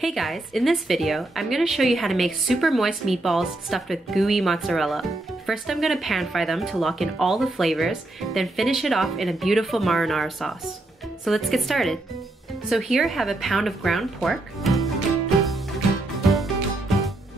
Hey guys, in this video, I'm gonna show you how to make super moist meatballs stuffed with gooey mozzarella. First I'm gonna pan fry them to lock in all the flavors, then finish it off in a beautiful marinara sauce. So let's get started. So here I have a pound of ground pork,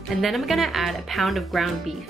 and then I'm gonna add a pound of ground beef.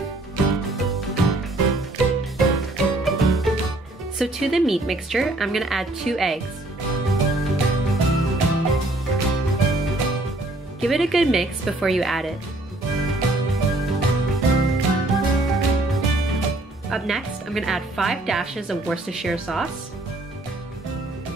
So to the meat mixture, I'm gonna add two eggs. Give it a good mix before you add it. Up next, I'm gonna add five dashes of Worcestershire sauce,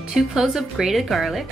two cloves of grated garlic,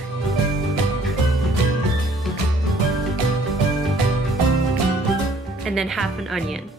and then half an onion.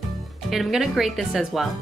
And I'm gonna grate this as well.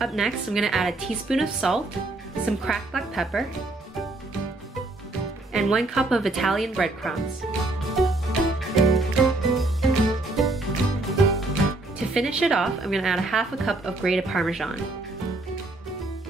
Up next, I'm gonna add a teaspoon of salt, some cracked black pepper, and 1 cup of Italian breadcrumbs. To finish it off, I'm going to add a half a cup of grated Parmesan.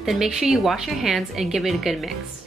Then make sure you wash your hands and give it a good mix.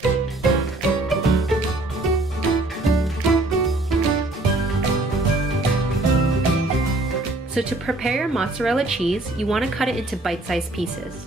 So to prepare your mozzarella cheese, you want to cut it into bite-sized pieces.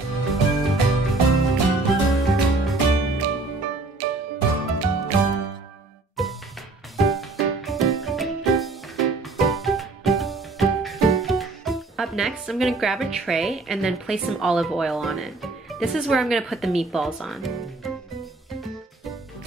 Next, I'm gonna grab a tray and then place some olive oil on it. This is where I'm gonna put the meatballs on.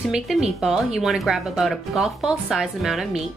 To make the meatball, you wanna grab about a golf ball size amount of meat.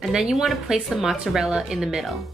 And then you wanna place the mozzarella in the middle.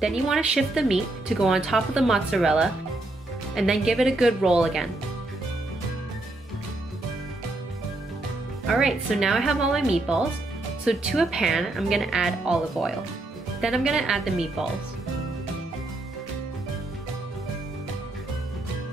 Then you wanna shift the meat to go on top of the mozzarella and then give it a good roll again. Alright, so now I have all my meatballs. So to a pan, I'm gonna add olive oil. Then I'm gonna add the meatballs.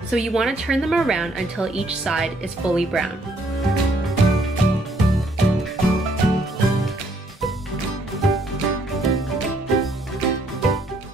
So you wanna turn them around until each side is fully brown.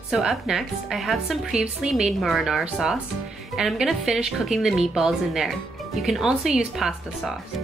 So up next, I have some previously made marinara sauce, and I'm gonna finish cooking the meatballs in there. You can also use pasta sauce.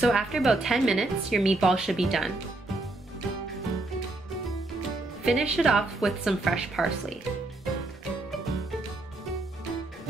So after about 10 minutes, your meatball should be done. Finish it off with some fresh parsley.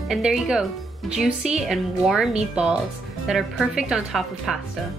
And there you go, juicy and warm meatballs that are perfect on top of pasta.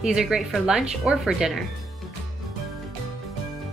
These are great for lunch or for dinner.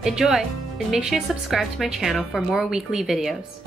Enjoy, and make sure to subscribe to my channel for more weekly videos.